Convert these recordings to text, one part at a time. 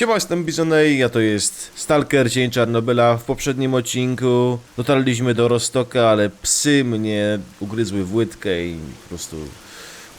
Siema, jestem Bizonej, a to jest Stalker Dzień Czarnobyla. W poprzednim odcinku dotarliśmy do Rostoka, ale psy mnie ugryzły w łydkę i po prostu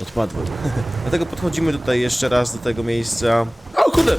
odpadłem. Dlatego podchodzimy tutaj jeszcze raz do tego miejsca. O kurde!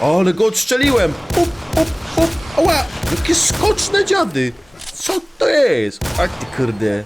Ale go odstrzeliłem! Up, up, up! Ała! Jakie skoczne dziady! Co to jest? A ty kurde.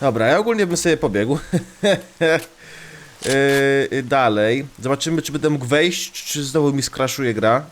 Dobra, ja ogólnie bym sobie pobiegł. Yy, dalej. Zobaczymy, czy będę mógł wejść, czy znowu mi skraszuje gra.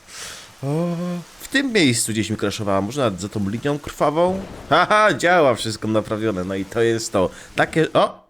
O, w tym miejscu gdzieś mi kraszowała. Może nawet za tą linią krwawą? Haha, działa wszystko naprawione. No i to jest to. Takie... O!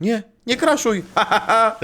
Nie, nie kraszuj! Hahaha!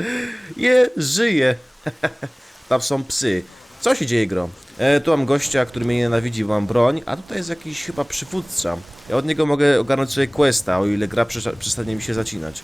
Je, żyje! Tam są psy. Co się dzieje, gro? E, tu mam gościa, który mnie nienawidzi, bo mam broń, a tutaj jest jakiś chyba przywódca. Ja od niego mogę ogarnąć sobie questa, o ile gra przestanie mi się zacinać.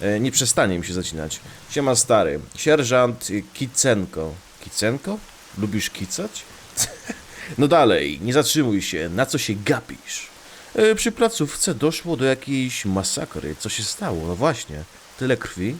E, nie przestanie mi się zacinać. Siema stary. Sierżant Kicenko. Kicenko? Lubisz kicać? no dalej, nie zatrzymuj się. Na co się gapisz? E, przy placówce doszło do jakiejś masakry. Co się stało? No właśnie. Tyle krwi.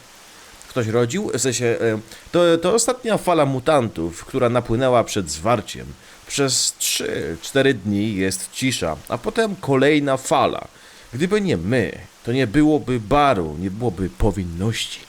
Ktoś rodził? W sensie, e, to, to ostatnia fala mutantów, która napłynęła przed zwarciem. Przez 3-4 dni jest cisza, a potem kolejna fala. Gdyby nie my, to nie byłoby baru, nie byłoby powinności.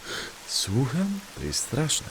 Słucham? To jest straszne.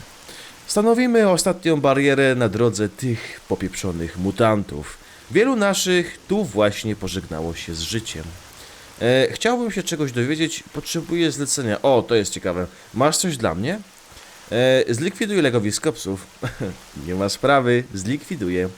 Stanowimy ostatnią barierę na drodze tych popieprzonych mutantów. Wielu naszych tu właśnie pożegnało się z życiem. E, chciałbym się czegoś dowiedzieć, potrzebuję zlecenia. O, to jest ciekawe. Masz coś dla mnie? E, zlikwiduj legowisko psów. Nie ma sprawy, zlikwiduję.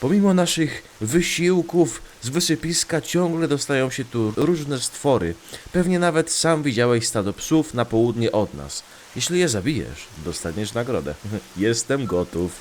Pomimo naszych wysiłków z wysypiska ciągle dostają się tu różne stwory. Pewnie nawet sam widziałeś stado psów na południe od nas. Jeśli je zabijesz, dostaniesz nagrodę. Jestem gotów.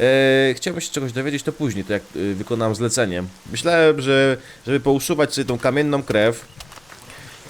E, chciałbym się czegoś dowiedzieć, to później, to jak e, wykonam zlecenie. Myślałem, że żeby pouszuwać sobie tą kamienną krew,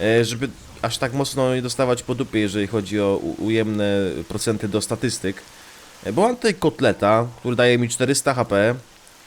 e, żeby aż tak mocno nie dostawać po dupie, jeżeli chodzi o ujemne procenty do statystyk. E, Bo mam tutaj kotleta, który daje mi 400 HP,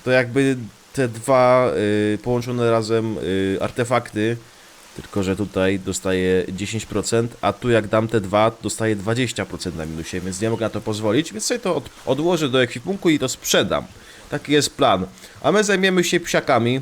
to jakby te dwa y, połączone razem y, artefakty, tylko że tutaj dostaję 10%, a tu jak dam te dwa, dostaję 20% na minusie, więc nie mogę na to pozwolić, więc sobie to od, odłożę do ekwipunku i to sprzedam. Taki jest plan. A my zajmiemy się psiakami,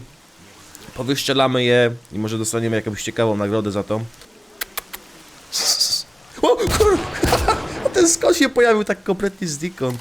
powyszczelamy je i może dostaniemy jakąś ciekawą nagrodę za to. O, kur... Ten skos się pojawił tak kompletnie znikąd.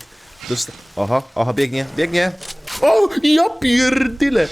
Dosta... Oho, oho, biegnie, biegnie. O, ja pierdyle.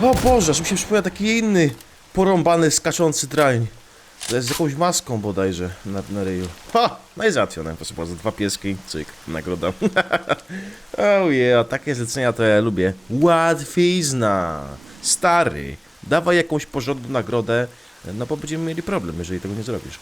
O Boże, aż mi się przypomniał taki inny porąbany, skaczący drań. Z jakąś maską bodajże na, na ryju. Ha, no i załatwione. Proszę bardzo, dwa pieski, cyk, nagroda. oh yeah, takie zlecenia to ja lubię. Łatwizna. Stary, dawaj jakąś porządną nagrodę, no bo będziemy mieli problem, jeżeli tego nie zrobisz.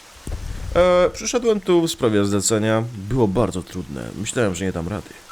E, przyszedłem tu w sprawie zlecenia. Było bardzo trudne. Myślałem, że nie dam rady.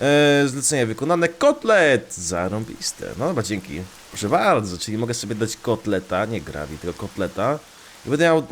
E, zlecenie wykonane. Kotlet! Zarąbiste. No dobra, dzięki. Proszę bardzo, czyli mogę sobie dać kotleta, nie grawi, tylko kotleta. I będę miał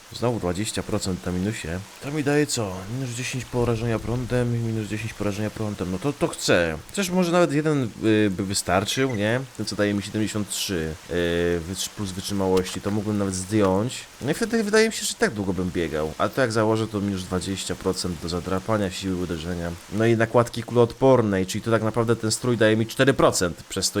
znowu 20% na minusie. To mi daje co? Minus 10 porażenia prądem, minus 10 porażenia prądem. No to, to chcę. Chociaż może nawet jeden y, by wystarczył, nie? Ten co daje mi 73 y, plus wytrzymałości, to mógłbym nawet zdjąć. No i wtedy wydaje mi się, że tak długo bym biegał. A to jak założę, to minus 20% do zadrapania siły uderzenia. No i nakładki kuloodpornej, czyli to tak naprawdę ten strój daje mi 4% przez to,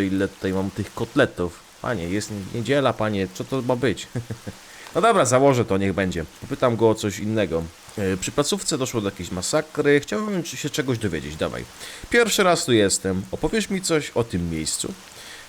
ile tutaj mam tych kotletów. Panie, jest niedziela, panie, co to ma być? No dobra, założę to, niech będzie. Popytam go o coś innego. E, Przy placówce doszło do jakiejś masakry. Chciałbym się czegoś dowiedzieć, dawaj. Pierwszy raz tu jestem. Opowiesz mi coś o tym miejscu?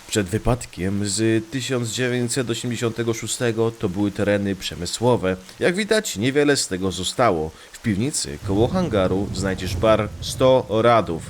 Przed wypadkiem z 1986 to były tereny przemysłowe. Jak widać, niewiele z tego zostało. W piwnicy koło hangaru znajdziesz bar 100 radów.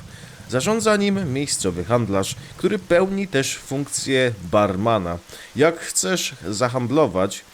Zarządza nim miejscowy handlarz, który pełni też funkcję barmana. Jak chcesz zahandlować,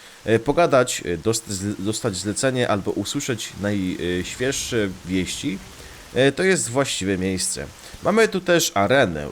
pogadać, e, dost- z- dostać zlecenie albo usłyszeć najświeższe wieści, e, to jest właściwe miejsce. Mamy tu też arenę,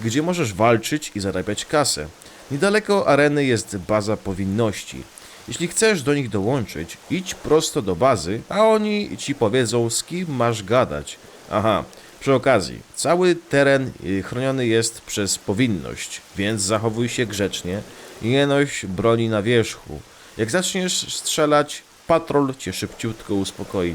gdzie możesz walczyć i zarabiać kasę. Niedaleko areny jest baza powinności. Jeśli chcesz do nich dołączyć, idź prosto do bazy, a oni ci powiedzą, z kim masz gadać. Aha, przy okazji, cały teren chroniony jest przez powinność, więc zachowuj się grzecznie i nie noś broni na wierzchu. Jak zaczniesz strzelać, patrol cię szybciutko uspokoi,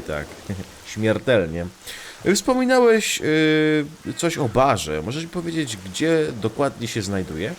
tak. Śmiertelnie. Wspominałeś yy, coś o barze. Możesz mi powiedzieć, gdzie dokładnie się znajduje?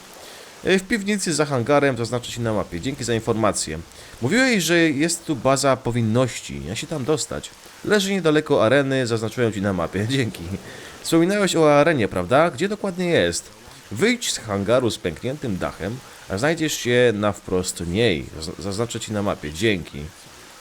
Yy, W piwnicy za hangarem, to znaczy się na mapie. Dzięki za informację. Mówiłeś, że jest tu baza powinności. Jak się tam dostać? Leży niedaleko areny, zaznaczyłem ci na mapie. Dzięki. Wspominałeś o arenie, prawda? Gdzie dokładnie jest? Wyjdź z hangaru z pękniętym dachem, a znajdziesz się na wprost niej. Zaz- Zaznaczę ci na mapie. Dzięki.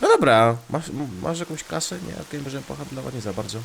No dobra, masz, masz jakąś kasę? Nie, okej, możemy pohandlować, nie za bardzo.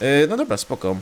E, no dobra, spoko.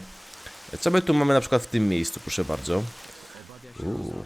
Co my tu mamy na przykład w tym miejscu, proszę bardzo. Uuu.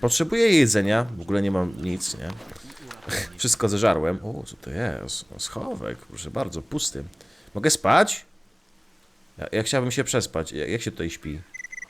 Potrzebuję jedzenia, w ogóle nie mam nic, nie? Wszystko zeżarłem. O, co to jest? Schowek, proszę bardzo, pusty. Mogę spać? Ja, ja chciałbym się przespać. Jak się tutaj śpi?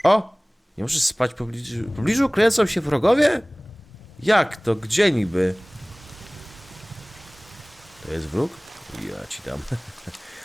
O! Nie możesz spać w pobliżu. W pobliżu kręcą się wrogowie? Jak to? Gdzie niby? To jest wróg? Ja ci dam.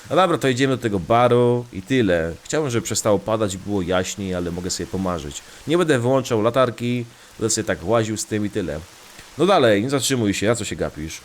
No dobra, to idziemy do tego baru i tyle. Chciałbym, żeby przestało padać było jaśniej, ale mogę sobie pomarzyć. Nie będę wyłączał latarki, będę sobie tak łaził z tym i tyle. No dalej, nie zatrzymuj się, na co się gapisz?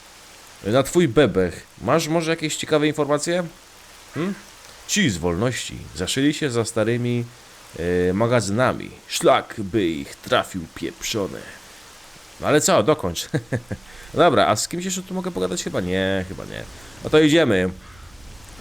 Na twój bebech. Masz może jakieś ciekawe informacje? Hm? Ci z wolności zaszyli się za starymi magazynami. Szlak by ich trafił pieprzony. No ale co, dokończ. Dobra, a z kimś jeszcze tu mogę pogadać? Chyba nie, chyba nie. No to idziemy.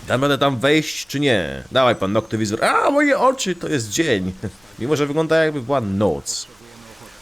Tam będę tam wejść, czy nie? Dawaj pan noktowizor. A, moje oczy, to jest dzień. Mimo, że wygląda jakby była noc.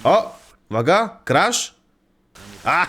O, uwaga, crash. A,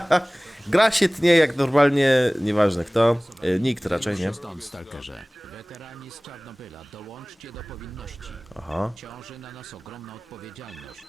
gra się tnie jak normalnie, nieważne kto. E, Nikt raczej, nie? Z Czarnobyla, dołączcie do powinności. Aha. Ciąży na nas ogromna odpowiedzialność.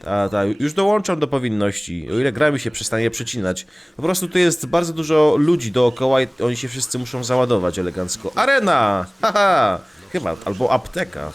Ta, ta, już dołączam do powinności. O ile gra mi się przestanie przecinać. Po prostu tu jest bardzo dużo ludzi dookoła i oni się wszyscy muszą załadować elegancko. Arena! Haha! Chyba, albo apteka.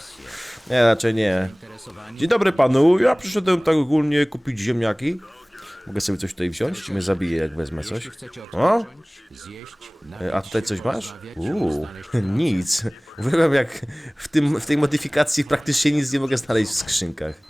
Nie, raczej nie. Dzień dobry panu, ja przyszedłem tak ogólnie kupić ziemniaki. Mogę sobie coś tutaj wziąć, czy mnie zabije jak wezmę coś? O, e, a tutaj coś masz? Uuu, nic. Uwielbiam jak w, tym, w tej modyfikacji praktycznie nic nie mogę znaleźć w skrzynkach.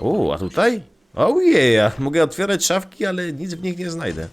O, a tutaj? Oh yeah, mogę otwierać szafki, ale nic w nich nie znajdę.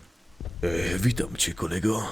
E, witam cię, kolego.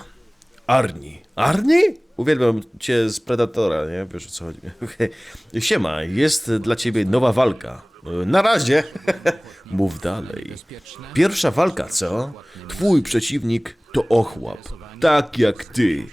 Arni. Arni? Uwielbiam cię z Predatora, nie? Wiesz o co chodzi. Siema, jest dla ciebie nowa walka. E, Na razie. Mów dalej. Pierwsza walka, co? Twój przeciwnik to ochłap. Tak jak ty.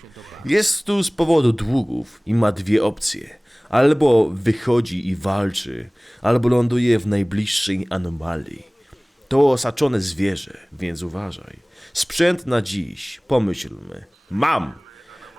Jest tu z powodu długów i ma dwie opcje. Albo wychodzi i walczy, albo ląduje w najbliższej anomalii. To osaczone zwierzę, więc uważaj. Sprzęt na dziś, pomyślmy. Mam!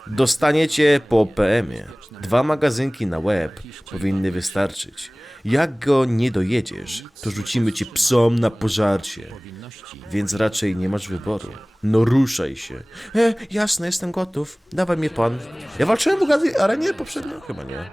Dostaniecie po PM-ie. Dwa magazynki na łeb powinny wystarczyć. Jak go nie dojedziesz, to rzucimy cię psom na pożarcie. Więc raczej nie masz wyboru. No ruszaj się. E, jasne, jestem gotów. Dawaj mnie pan. Ja walczyłem w ogóle arenie poprzednio? Chyba nie.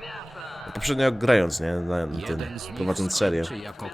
Poprzednio grając, nie? Na, tym, prowadząc serię.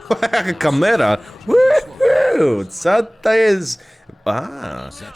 Kamera! Woohoo! Co to jest? A,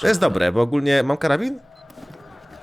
to jest dobre, bo ogólnie mam karabin?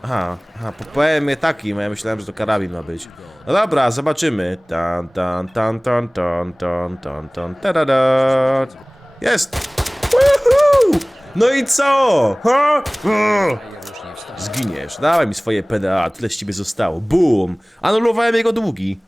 Aha, aha, po PM takim, a ja myślałem, że to karabin ma być. No dobra, zobaczymy. Tan, tan, tan, tan, tan, tan, tan, tan, tarada. Jest! Woohoo! No i co? Ha? Zginiesz. Dawaj mi swoje PDA, tyle z ciebie zostało. Boom! Anulowałem jego długi.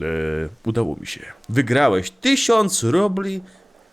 Eee, udało mi się. Wygrałeś tysiąc rubli.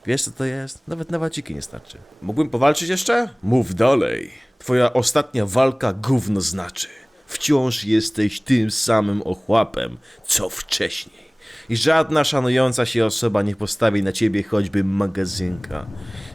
Wiesz co to jest? Nawet na waciki nie starczy. Mógłbym powalczyć jeszcze? Mów dalej. Twoja ostatnia walka gówno znaczy. Wciąż jesteś tym samym ochłapem, co wcześniej. I żadna szanująca się osoba nie postawi na ciebie choćby magazynka.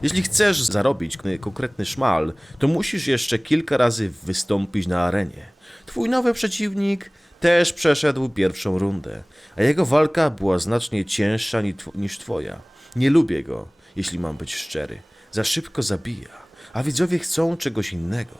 Jeśli chcesz zarobić konkretny szmal, to musisz jeszcze kilka razy wystąpić na arenie. Twój nowy przeciwnik też przeszedł pierwszą rundę, a jego walka była znacznie cięższa niż twoja. Nie lubię go, jeśli mam być szczery. Za szybko zabija, a widzowie chcą czegoś innego.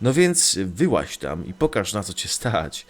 No więc wyłaź tam i pokaż na co cię stać.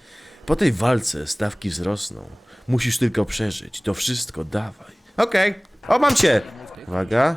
Po tej walce stawki wzrosną. Musisz tylko przeżyć. To wszystko dawaj. Okej. O, mam cię! Uwaga.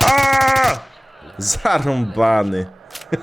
A! Zarąbany.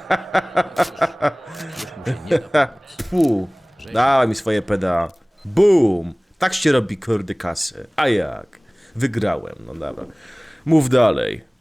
Pu. Dawaj mi swoje PDA. Boom. Tak się robi kurde kasę. A jak? Wygrałem. No dobra. Mów dalej.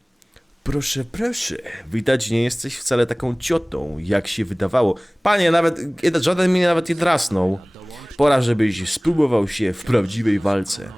Proszę, proszę, widać nie jesteś wcale taką ciotą, jak się wydawało. Panie, nawet, żaden mnie nawet nie drasnął. Pora, żebyś spróbował się w prawdziwej walce.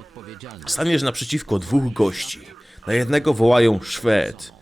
Staniesz naprzeciwko dwóch gości. Na jednego wołają Szwed,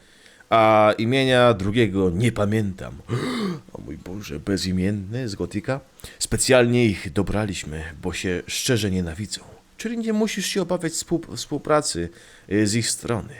a imienia drugiego nie pamiętam. O mój Boże, bezimienny z Gotika? Specjalnie ich dobraliśmy, bo się szczerze nienawidzą. Czyli nie musisz się obawiać współ- współpracy y, z ich strony.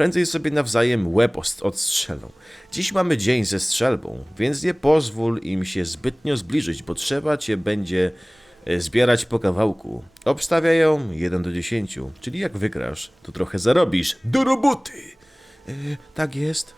Prędzej sobie nawzajem łeb odstrzelą. Dziś mamy dzień ze strzelbą, więc nie pozwól im się zbytnio zbliżyć, bo trzeba cię będzie e, zbierać po kawałku. Obstawiają 1 do 10, czyli jak wygrasz, to trochę zarobisz. Do roboty! E, tak jest.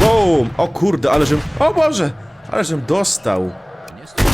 Boom! O kurde, ale żem... O Boże! Ale żem dostał.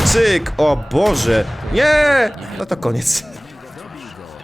Cyk! O Boże! Nie! No to koniec.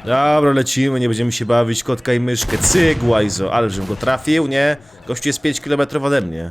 Dobra, lecimy, nie będziemy się bawić kotka i myszkę. Cyk, łajzo, ale żem go trafił, nie? Gościu jest 5 km ode mnie.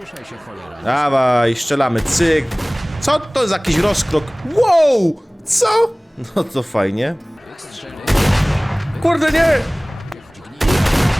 Ruszaj się cholera. Dawaj, strzelamy, cyk. Co to za jakiś rozkrok? Wow! Co? No to fajnie. Kurde, nie!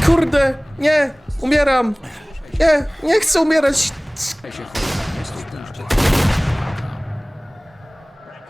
Kurde, nie! Umieram! Nie, nie chcę umierać!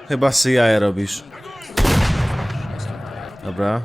Chyba sy jaja robisz. Dobra.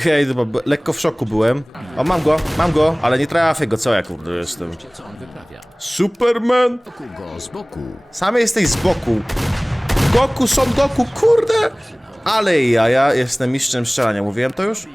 Okej, dobra, b- lekko w szoku byłem. O, mam go, mam go, ale nie trafię go, co ja kurde jestem. Co on wyprawia? Superman! Ku go z boku. Sam jesteś z boku. Goku, Son Goku, kurde! Ale ja, ja jestem mistrzem strzelania, mówiłem to już?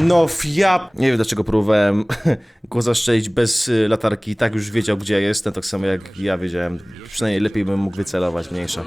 No f- ja... Nie wiem dlaczego próbowałem go zastrzelić bez y, latarki i tak już wiedział gdzie ja jestem, tak samo jak ja wiedziałem. Przynajmniej lepiej bym mógł wycelować, mniejsza.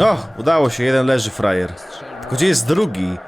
O, udało się, jeden leży frajer. Tylko gdzie jest drugi?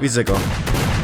Widzę go.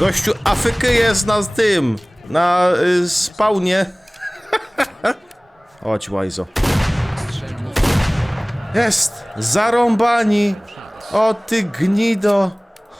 Gościu Afryky jest na tym, na y, spawnie. Chodź, Łajzo. Jest! Zarąbani! O ty gnido!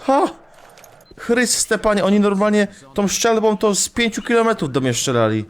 Ha! Chryste panie, oni normalnie tą szczelbą to z 5 km do mnie strzelali.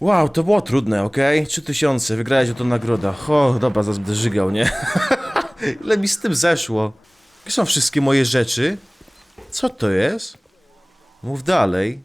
Wow, to było trudne, okej? 3000, wygrałeś o to nagroda. O, dobra, zaraz żygał, nie? Ile mi z tym zeszło? Gdzie są wszystkie moje rzeczy? Co to jest? Mów dalej.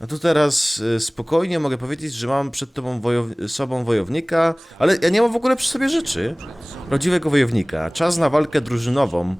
No to teraz y, spokojnie mogę powiedzieć, że mam przed tobą wojow- sobą wojownika, ale ja nie mam w ogóle przy sobie rzeczy. Prawdziwego wojownika. Czas na walkę drużynową.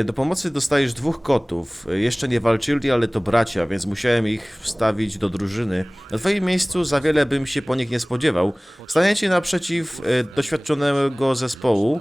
Y, Do pomocy dostajesz dwóch kotów. Y, Jeszcze nie walczyli, ale to bracia, więc musiałem ich wstawić do drużyny. Na twoim miejscu za wiele bym się po nich nie spodziewał. Staniecie naprzeciw y, doświadczonego zespołu.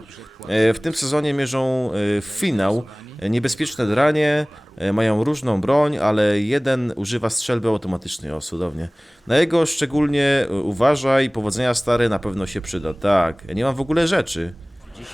W tym sezonie mierzą w finał. Niebezpieczne dranie, mają różną broń, ale jeden używa strzelby automatycznej. O, cudownie. Na jego szczególnie uważaj, powodzenia stary na pewno się przyda. Tak, nie mam w ogóle rzeczy.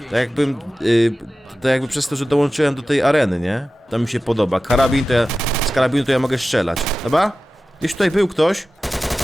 Tak jakbym, y, tak jakby przez to, że dołączyłem do tej areny, nie? To mi się podoba. Karabin to ja, z karabinu to ja mogę strzelać. Dobra? Gdzieś tutaj był ktoś?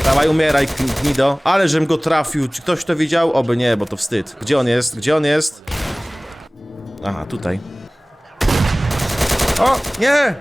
Dawaj, umieraj, gn- gnido. Ale żem go trafił. Czy ktoś to widział? Oby nie, bo to wstyd. Gdzie on jest? Gdzie on jest? Aha, tutaj. O, nie!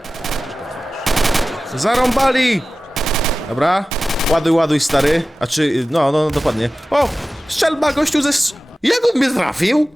Zarąbali! Dobra. Ładuj, ładuj, stary. A czy, no, no, dokładnie. O! Strzelba, gościu ze... Jak on mnie trafił?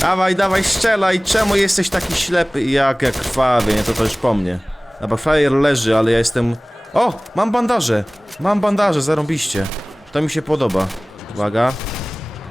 Dawaj, dawaj, strzelaj. Czemu jesteś taki ślepy? Jak, jak krwawy, nie? To to już po mnie. Dobra, frajer leży, ale ja jestem... O! Mam bandaże. Mam bandaże, zarąbiście. To mi się podoba. Uwaga.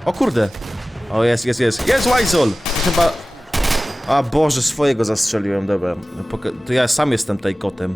O kurde. O, jest, jest, jest. Jest Wajzol! Chyba... A Boże, swojego zastrzeliłem, dobra. No, To ja sam jestem tutaj kotem.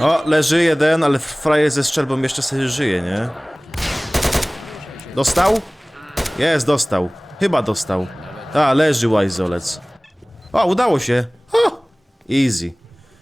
O, leży jeden, ale frajer ze strzelbą jeszcze sobie żyje, nie? Dostał? Jest, dostał. Chyba dostał. A, leży łajzolec. O, udało się. O, easy.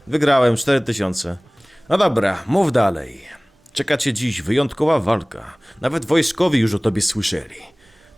Wygrałem 4000. No dobra, mów dalej. Czeka cię dziś wyjątkowa walka. Nawet wojskowi już o tobie słyszeli.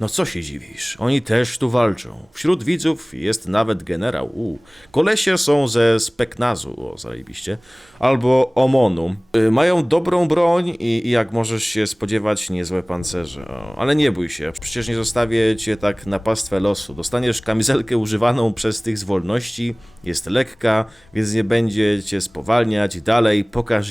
No co się dziwisz? Oni też tu walczą. Wśród widzów jest nawet generał. U. Kolesie są ze Speknazu, o zajebiście, albo Omonu. Y, mają dobrą broń i, i jak możesz się spodziewać, niezłe pancerze. O, ale nie bój się, przecież nie zostawię cię tak na pastwę losu. Dostaniesz kamizelkę używaną przez tych z wolności, jest lekka, więc nie będzie cię spowalniać. Dalej pokaż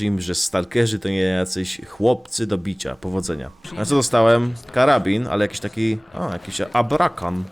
im, że stalkerzy to nie jacyś chłopcy do bicia. Powodzenia. A co dostałem? Karabin, ale jakiś taki... O, jakiś abrakan.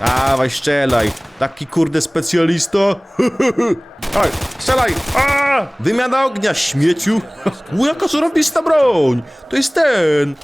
Dawaj, strzelaj. Taki kurde specjalista. Oj, strzelaj. A! Wymiana ognia, śmieciu. U, jaka zarobista broń. To jest ten.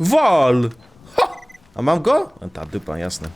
Wal. Ha! A mam go? Ta dupa, jasne.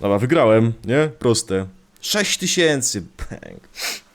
Dobra, wygrałem, nie? Proste. 6 tysięcy. Bang.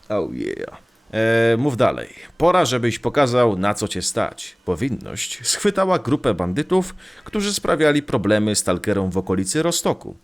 Oh yeah. E, mów dalej. Pora, żebyś pokazał, na co cię stać. Powinność schwytała grupę bandytów, którzy sprawiali problemy stalkerom w okolicy Rostoku.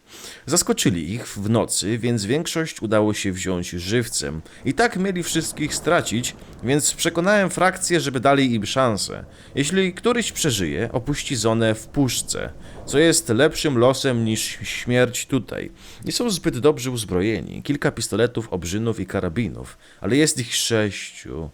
Zaskoczyli ich w nocy, więc większość udało się wziąć żywcem. I tak mieli wszystkich stracić, więc przekonałem frakcję, żeby dali im szansę. Jeśli któryś przeżyje, opuści zonę w puszce, co jest lepszym losem niż śmierć tutaj. Nie są zbyt dobrze uzbrojeni. Kilka pistoletów, obrzynów i karabinów, ale jest ich sześciu.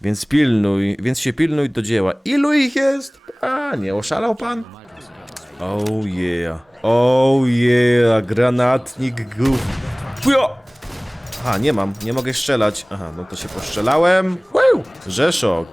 Więc pilnuj, więc się pilnuj do dzieła. Ilu ich jest? A, nie oszalał pan? Oh yeah. Oh yeah. Granatnik gów. Fujo! Aha, nie mam, nie mogę strzelać. Aha, no to się postrzelałem. Wow! Rzeszok.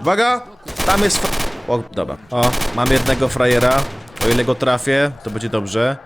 Uwaga! Tam jest. O, dobra. O, mam jednego frajera. O ile go trafię, to będzie dobrze.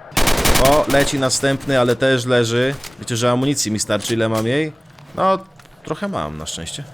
O, leci następny, ale też leży. Wiecie, że amunicji mi starczy, ile mam jej? No, trochę mam, na szczęście.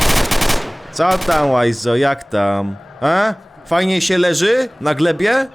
Co tam, Łajzo, jak tam? A? Fajnie się leży? Na glebie?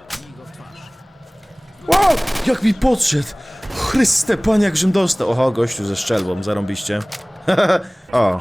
Wow! Jak mi podszedł! Chryste, panie, jakżem dostał! Oho, gościu ze strzelbą, zarąbiście. o,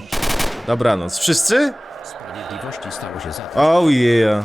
dobranoc. Wszyscy? Sprawiedliwości stało się za. Oh yeah,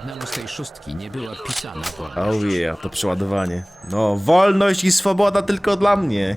żadnemu z tej szóstki nie była pisana wolność. oh yeah, to przeładowanie. No, wolność i swoboda tylko dla mnie.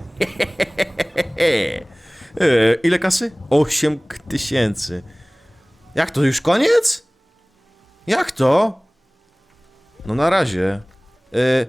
e, ile kasy? 8 tysięcy. Jak to, już koniec? Jak to? No na razie. E,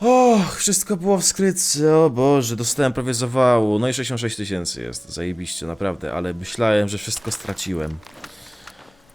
Och, wszystko było w skrytce, o Boże, dostałem prawie zawału. No i 66 tysięcy jest, zajebiście, naprawdę, ale myślałem, że wszystko straciłem.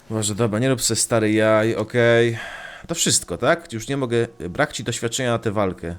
Boże, dobra, nie rób se stary jaj, okej. To wszystko, tak? Już nie mogę, brak ci doświadczenia na tę walkę.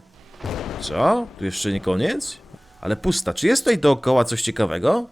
Co? Tu jeszcze nie koniec? Ale pusta, czy jest tutaj dookoła coś ciekawego?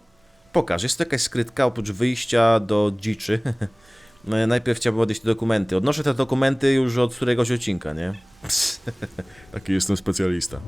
Pokaż, jest to jakaś skrytka oprócz wyjścia do dziczy. No, Najpierw chciałbym odejść te dokumenty. Odnoszę te dokumenty już od któregoś odcinka, nie? Taki jestem specjalista.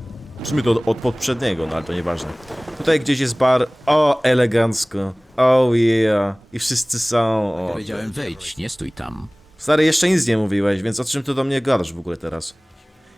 W sumie to od, od poprzedniego, no ale to nieważne. Tutaj gdzieś jest bar. O, elegancko. Oh yeah. I wszyscy są. O, Powiedziałem wejdź, nie stój tam. Stary, jeszcze nic nie mówiłeś, więc o czym ty do mnie gadasz w ogóle teraz?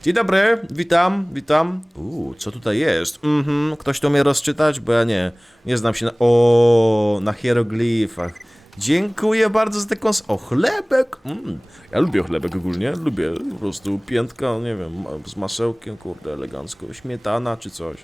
Dzień dobry, witam, witam. Uuu, co tutaj jest? Mhm, ktoś to mnie rozczytać? Bo ja nie, nie znam się na... O, na hieroglifach. Dziękuję bardzo za kons... O, chlebek! Mm. Ja lubię chlebek ogólnie, lubię po prostu piętka, nie wiem, z masełkiem, kurde, elegancko, śmietana czy coś.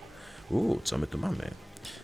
Uuu, co my tu mamy?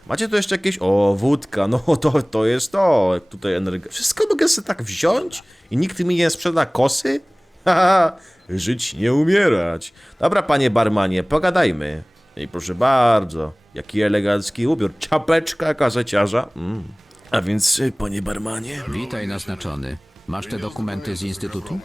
Macie tu jeszcze jakieś... O, wódka, no to, to jest to, tutaj energia... Wszystko mogę sobie tak wziąć i nikt mi nie sprzeda kosy? Haha, żyć nie umierać. Dobra, panie barmanie, pogadajmy. I proszę bardzo, jaki elegancki ubiór, czapeczka gazeciarza. Mm. A więc, y, panie barmanie... Witaj naznaczony. Masz te dokumenty z instytutu?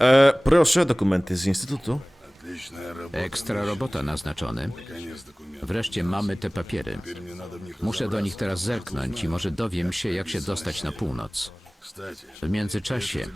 E, proszę, dokumenty z instytutu. Ekstra robota naznaczony. Wreszcie mamy te papiery. Muszę do nich teraz zerknąć i może dowiem się, jak się dostać na północ. W międzyczasie,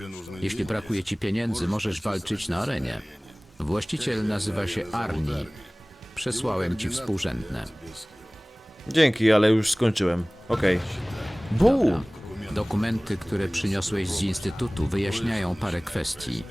jeśli brakuje ci pieniędzy, możesz walczyć na arenie. Właściciel nazywa się Arni. Przesłałem ci współrzędne. Dzięki, ale już skończyłem. Okej. Bum! Dokumenty, które przyniosłeś z instytutu, wyjaśniają parę kwestii.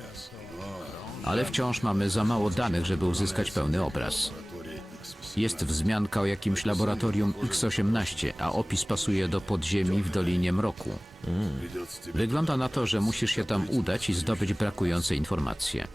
Ale wciąż mamy za mało danych, żeby uzyskać pełny obraz. Jest wzmianka o jakimś laboratorium X-18, a opis pasuje do podziemi w Dolinie Mroku. Wygląda na to, że musisz się tam udać i zdobyć brakujące informacje.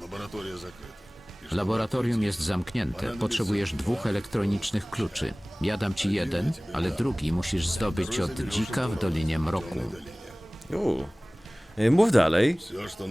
Laboratorium jest zamknięte. Potrzebujesz dwóch elektronicznych kluczy. Ja dam ci jeden, ale drugi musisz zdobyć od dzika w Dolinie Mroku. Y, Mów dalej.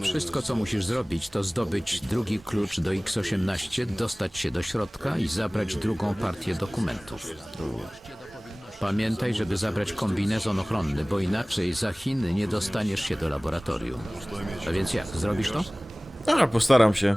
Wszystko, co musisz zrobić, to zdobyć drugi klucz do X-18, dostać się do środka i zabrać drugą partię dokumentów. Pamiętaj, żeby zabrać kombinezon ochronny, bo inaczej za Chiny nie dostaniesz się do laboratorium. A więc jak, zrobisz to? A, postaram się.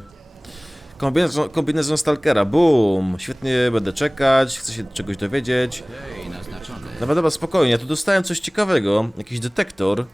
Kombinezon, kombinezon Stalkera, boom! Świetnie, będę czekać, chcę się czegoś dowiedzieć. Ej, naznaczony. Dobra, dobra, spokojnie, ja tu dostałem coś ciekawego. Jakiś detektor.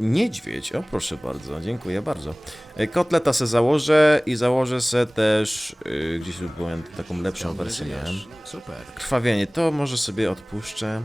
Niedźwiedź, o proszę bardzo, dziękuję bardzo. E, kotleta se założę i założę se też, e, gdzieś tu byłem, taką lepszą wersję miałem. Super. Krwawienie, to może sobie odpuszczę.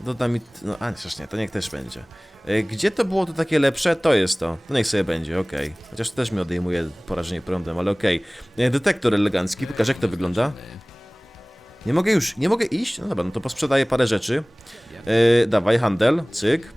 Doda mi, no a przecież nie, to niech też będzie. E, Gdzie to było to takie lepsze? To jest to. To niech sobie będzie, okej. Chociaż to też mi odejmuje porażenie prądem, ale okej. E, Detektor elegancki, pokaż jak to wygląda. Nie mogę już, nie mogę iść? No dobra, no to posprzedaję parę rzeczy. E, dawaj, handel, cyk.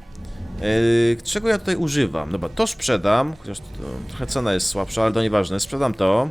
E, czego ja tutaj używam? Dobra, to sprzedam, chociaż to, trochę cena jest słabsza, ale to nieważne. Sprzedam to.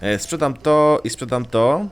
E, sprzedam to i sprzedam to.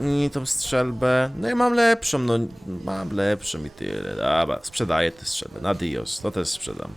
I tą strzelbę. No i mam lepszą, no mam lepszą i tyle. Dobra, sprzedaję tę strzelbę. Na Dios, to też sprzedam.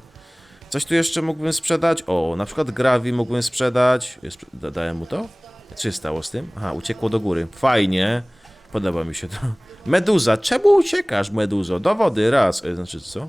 Coś tu jeszcze mógłbym sprzedać? O, na przykład Gravi mógłbym sprzedać. Dałem mu to? Co się stało z tym? Aha, uciekło do góry. Fajnie. Podoba mi się to. Meduza, czemu uciekasz, Meduzo? Do wody, raz. E, znaczy co?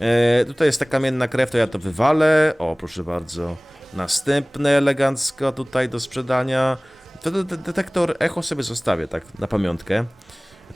E, tutaj jest ta kamienna krew, to ja to wywalę. O, proszę bardzo. Następne elegancko tutaj do sprzedania. To de- de- detektor echo sobie zostawię, tak, na pamiątkę.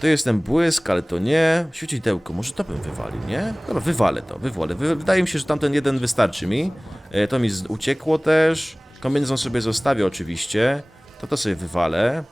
To jest ten błysk, ale to nie. Świecidełko, może to bym wywalił, nie? Dobra, wywalę to, wywalę. Wy, wydaje mi się, że tamten jeden wystarczy mi. E, to mi uciekło też. Kombinezon sobie zostawię oczywiście. To to sobie wywalę.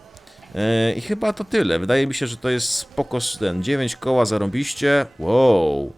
E, I chyba to tyle. Wydaje mi się, że to jest spoko ten 9 koła zarąbiście. Wow.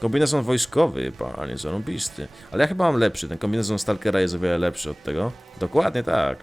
Kombinezon wojskowy, panie, zarąbisty. Ale ja chyba mam lepszy. Ten kombinezon Stalkera jest o wiele lepszy od tego. Dokładnie tak.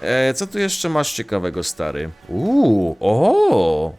E, co tu jeszcze masz ciekawego, stary? Uuu, o,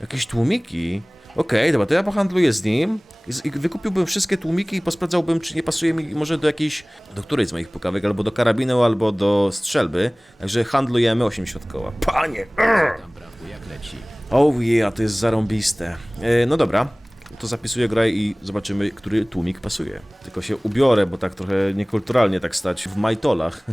jakieś tłumiki. Okej, dobra, to ja pohandluję z nim i, wykupiłbym wszystkie tłumiki i posprawdzałbym, czy nie pasuje mi może do jakiejś, do której z moich pukawek, albo do karabinu, albo do strzelby. Także handlujemy 80 koła. Panie! Tam brachu, jak leci. Oh yeah, to jest zarąbiste. E, no dobra, to zapisuję grę i zobaczymy, który tłumik pasuje. Tylko się ubiorę, bo tak trochę niekulturalnie tak stać w majtolach.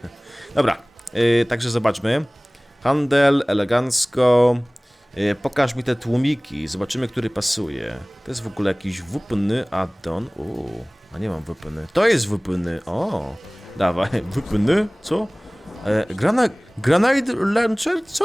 dobra, e, także zobaczmy. Handel, elegancko. E, pokaż mi te tłumiki, zobaczymy, który pasuje. To jest w ogóle jakiś wypny addon. Uuu, a nie mam wypny. To jest wypny, o. Dawaj, wypny, co? E, grana, granite launcher, co?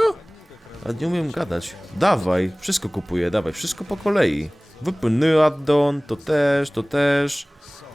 Ale nie umiem gadać. Dawaj, wszystko kupuję, dawaj, wszystko po kolei. Wypny addon, to też, to też,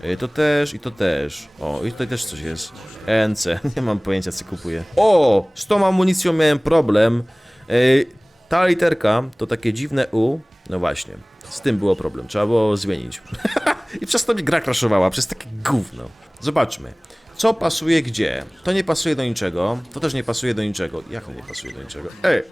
y, to też i to też. O, i tutaj też coś jest. ENC, nie mam pojęcia co kupuję. O, z tą amunicją miałem problem. Y, Ta literka to takie dziwne U. No właśnie, z tym było problem, trzeba było zmienić. I przez to mi gra crashowała, przez takie gówno. Zobaczmy. Co pasuje gdzie? To nie pasuje do niczego, to też nie pasuje do niczego. Jak to nie pasuje do niczego? Ej,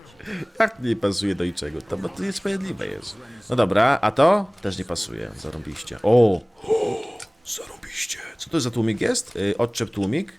jak to nie pasuje do niczego? To, bo to niesprawiedliwe jest. No dobra, a to też nie pasuje. Zarąbiście. O! o zarąbiście. Co to za tłumik jest? Yy, odczep tłumik?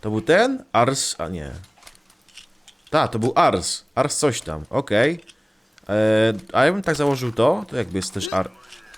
To był ten? Ars, a nie. Ta, to był Ars. Ars coś tam, okej. Eee, A ja bym tak założył to, to jakby jest też Ar...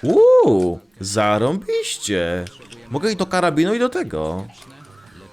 Uuu, zarąbiście. Mogę i do karabinu i do tego.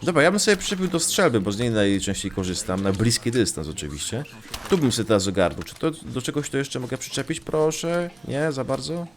Dobra, ja bym sobie przyczepił do strzelby, bo z niej najczęściej korzystam, na bliski dystans oczywiście. Tu bym sobie teraz ogarnął. Czy to do czegoś to jeszcze mogę przyczepić, proszę? Nie, za bardzo?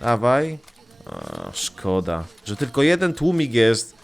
Dawaj. A, szkoda, że tylko jeden tłumik jest.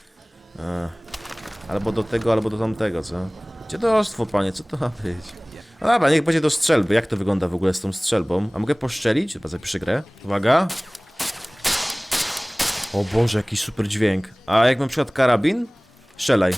Albo do tego, albo do tamtego, co? Dziadostwo, panie, co to ma być? No dobra, niech będzie do strzelby. Jak to wygląda w ogóle z tą strzelbą? A mogę poszczelić? Chyba zapiszę grę. Uwaga. O Boże, jaki super dźwięk. A jak mam na przykład karabin? Strzelaj.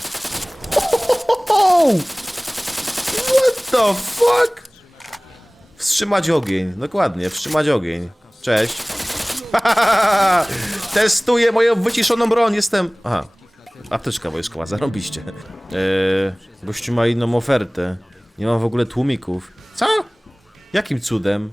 What the fuck? Wstrzymać ogień. Dokładnie, wstrzymać ogień. Cześć. Testuję moją wyciszoną broń. Jestem... Aha. Apteczka wojskowa, zarąbiście. Eee, gościu ma inną ofertę. Nie mam w ogóle tłumików. Co? Jakim cudem?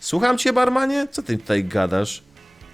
Słucham cię, barmanie? Co ty tutaj gadasz?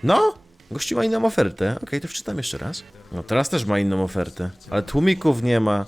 No? Gościu ma inną ofertę. Okej, to wczytam jeszcze raz. No teraz też ma inną ofertę. Ale tłumików nie ma.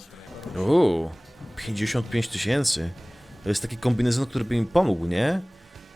Uuu, 55 tysięcy. To jest taki kombinezon, który by mi pomógł, nie?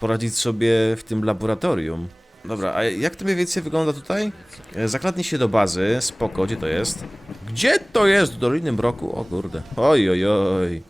Poradzić sobie w tym laboratorium. Dobra, a jak to mniej więcej wygląda tutaj? E, Zakradnij się do bazy, spoko, gdzie to jest? Gdzie to jest? W Doliny Mroku? O kurde. Oj, oj, oj.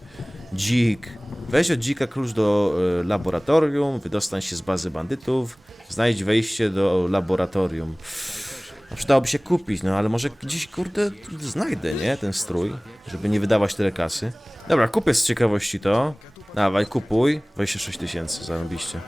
Dzik. Weź od dzika klucz do e, laboratorium, wydostań się z bazy bandytów, znajdź wejście do laboratorium. No, przydałoby się kupić, no ale może gdzieś, kurde, znajdę, nie? Ten strój, żeby nie wydawać tyle kasy. Dobra, kupię z ciekawości to. Dawaj, kupuj. 26 tysięcy, zarobiście.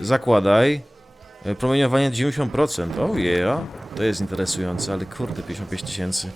Zakładaj. E, Promieniowanie 90%. O yeah. To jest interesujące, ale kurde, 55 tysięcy.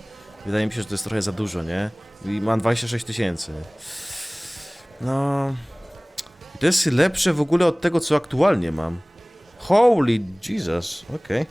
Wydaje mi się, że to jest trochę za dużo, nie? I mam 26 tysięcy. No... To jest lepsze w ogóle od tego, co aktualnie mam. Holy Jesus, okej.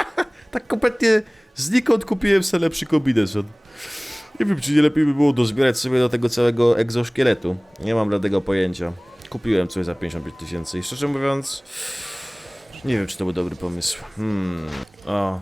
tak kompletnie znikąd kupiłem sobie lepszy kombinezon. Nie wiem, czy nie lepiej by było dozbierać sobie do tego całego egzoszkieletu. Nie mam żadnego pojęcia. Kupiłem coś za 55 tysięcy i szczerze mówiąc... Nie wiem, czy to był dobry pomysł. Hmm... O...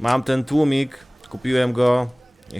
Mam ten tłumik, kupiłem go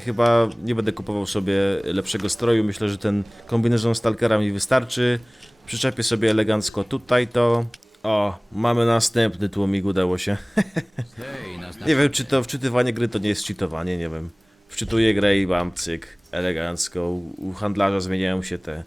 chyba nie będę kupował sobie lepszego stroju. Myślę, że ten kombinezon Stalkera mi wystarczy. Przyczepię sobie elegancko tutaj to. O, mamy następny tłumik, udało się. Nie wiem, czy to wczytywanie gry to nie jest cheatowanie, nie wiem. Wczytuję grę i mam cyk, elegancko. U handlarza zmieniają się te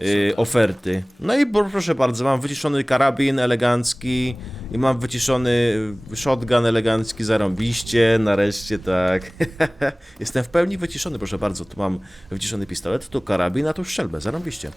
y, oferty. No i proszę bardzo, mam wyciszony karabin elegancki i mam wyciszony shotgun elegancki zarąbiście, nareszcie tak. Jestem w pełni wyciszony, proszę bardzo. Tu mam wyciszony pistolet, tu karabin, a tu strzelbę, zarąbiście.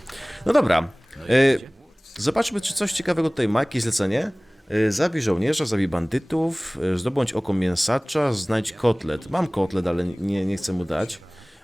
No dobra. Y, Zobaczmy, czy coś ciekawego tutaj ma, jakieś zlecenie. Y, Zabij żołnierza, zabij bandytów, y, zdobądź oko mięsacza, znajdź kotlet. Mam kotlet, ale nie, nie chcę mu dać.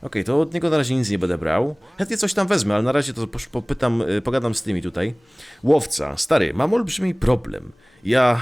Okej, to od niego na razie nic nie będę brał. Chętnie coś tam wezmę, ale na razie to popytam, y, pogadam z tymi tutaj. Łowca, stary, mam olbrzymi problem. Ja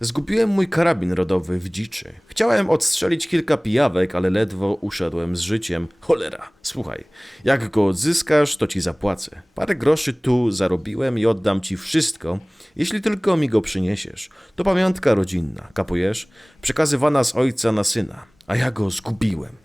zgubiłem mój karabin rodowy w dziczy. Chciałem odstrzelić kilka pijawek, ale ledwo uszedłem z życiem. Cholera, słuchaj, jak go odzyskasz, to ci zapłacę. Parę groszy tu zarobiłem i oddam ci wszystko, jeśli tylko mi go przyniesiesz. To pamiątka rodzinna, kapujesz? Przekazywana z ojca na syna, a ja go zgubiłem.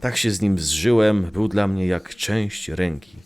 Tak się z nim zżyłem, był dla mnie jak część ręki.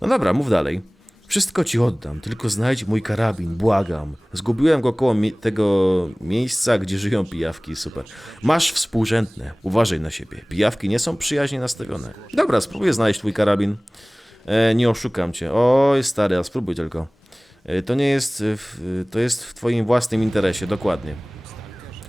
No dobra, mów dalej. Wszystko ci oddam, tylko znajdź mój karabin, błagam. Zgubiłem go koło mi tego miejsca, gdzie żyją pijawki, super. Masz współrzędne, uważaj na siebie. Pijawki nie są przyjaźnie nastawione. Dobra, spróbuję znaleźć twój karabin. E, nie oszukam cię. Oj, stary, a spróbuj tylko. E, to nie jest, w, to jest w twoim własnym interesie, dokładnie.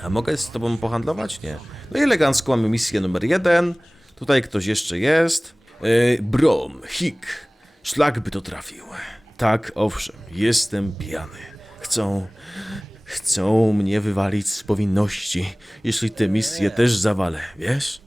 A mogę z tobą pohandlować? Nie. No i elegancko mamy misję numer jeden. Tutaj ktoś jeszcze jest. Yy, Brom, Hik. Szlak by to trafił. Tak, owszem, jestem pijany. Chcą... Chcą mnie wywalić z powinności, jeśli tę misję też zawalę, wiesz?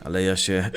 Ale ja się...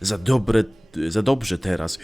Za dobre... Za dobrze teraz...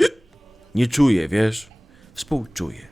Nie czuję, wiesz? Współczuję.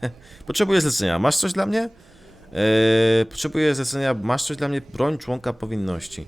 Potrzebuję zlecenia. Masz coś dla mnie? Eee, potrzebuję zlecenia. Masz coś dla mnie? Broń członka powinności.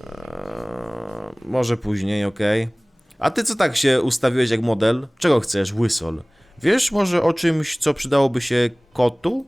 Eee, może później, okej. A ty co tak się ustawiłeś jak model? Czego chcesz, Łysol? Wiesz może o czymś, co przydałoby się kotu?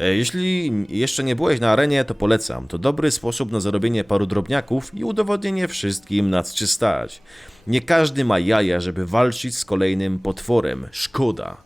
E, Jeśli jeszcze nie byłeś na arenie, to polecam. To dobry sposób na zarobienie paru drobniaków i udowodnienie wszystkim, na co cię stać. Nie każdy ma jaja, żeby walczyć z kolejnym potworem. Szkoda.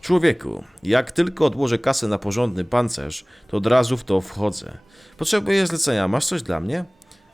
Człowieku, jak tylko odłożę kasę na porządny pancerz, to od razu w to wchodzę. Potrzebuję zlecenia, masz coś dla mnie?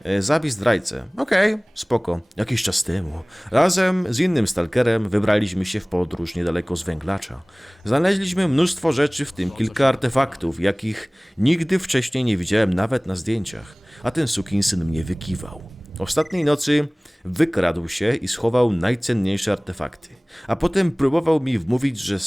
E, Zabij zdrajcę. Okej, spoko. Jakiś czas temu, razem z innym stalkerem wybraliśmy się w podróż niedaleko z węglacza. Znaleźliśmy mnóstwo rzeczy, w tym kilka artefaktów, jakich nigdy wcześniej nie widziałem nawet na zdjęciach. A ten sukinsyn mnie wykiwał. Ostatniej nocy wykradł się i schował najcenniejsze artefakty, a potem próbował mi wmówić, że,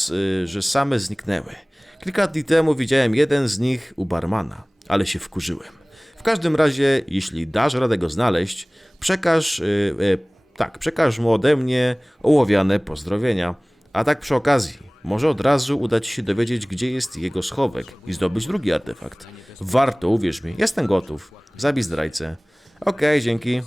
y, że same zniknęły. Kilka dni temu widziałem jeden z nich u barmana, ale się wkurzyłem. W każdym razie, jeśli dasz radę go znaleźć, przekaż, y, y, tak, przekaż mu ode mnie ołowiane pozdrowienia. A tak przy okazji, może od razu uda ci się dowiedzieć, gdzie jest jego schowek i zdobyć drugi artefakt. Warto, uwierz mi, jestem gotów. Zabij zdrajcę. Okej, dzięki.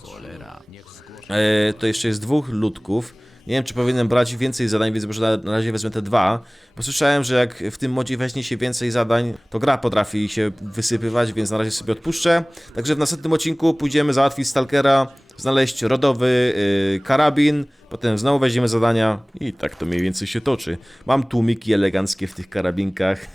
E, to jeszcze jest dwóch ludków. Nie wiem, czy powinienem brać więcej zadań, więc może na, razie wezmę te dwa. Bo słyszałem, że jak w tym modzie weźmie się więcej zadań, to gra potrafi się wysypywać, więc na razie sobie odpuszczę. Także w następnym odcinku pójdziemy załatwić Stalkera, znaleźć rodowy y, karabin, potem znowu weźmiemy zadania i tak to mniej więcej się toczy. Mam tłumiki eleganckie w tych karabinkach.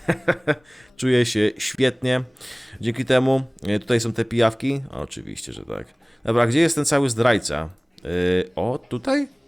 Czuję się świetnie. Dzięki temu y, tutaj są te pijawki. Oczywiście, że tak. Dobra, gdzie jest ten cały zdrajca? Y, o, tutaj?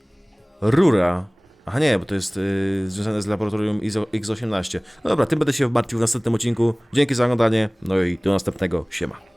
Rura. Aha, nie, bo to jest y, związane z laboratorium ISO, X18. No dobra, tym będę się martwił w następnym odcinku. Dzięki za oglądanie, no i do następnego. Siema.